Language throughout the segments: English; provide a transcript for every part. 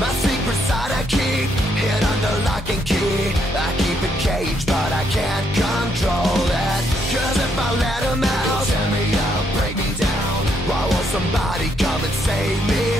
My secret side I keep hid under lock and key. I keep a cage, but I can't control it. Cause if I let him out, tear me up, break me down. Why won't somebody come and save me?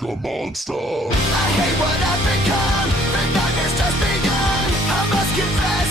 like a monster. I hate what I've become. The nightmare's just begun. I must confess.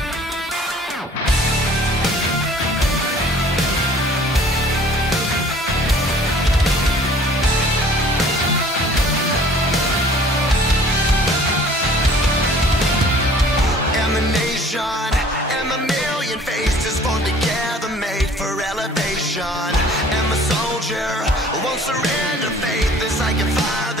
Surrender faith is like a fire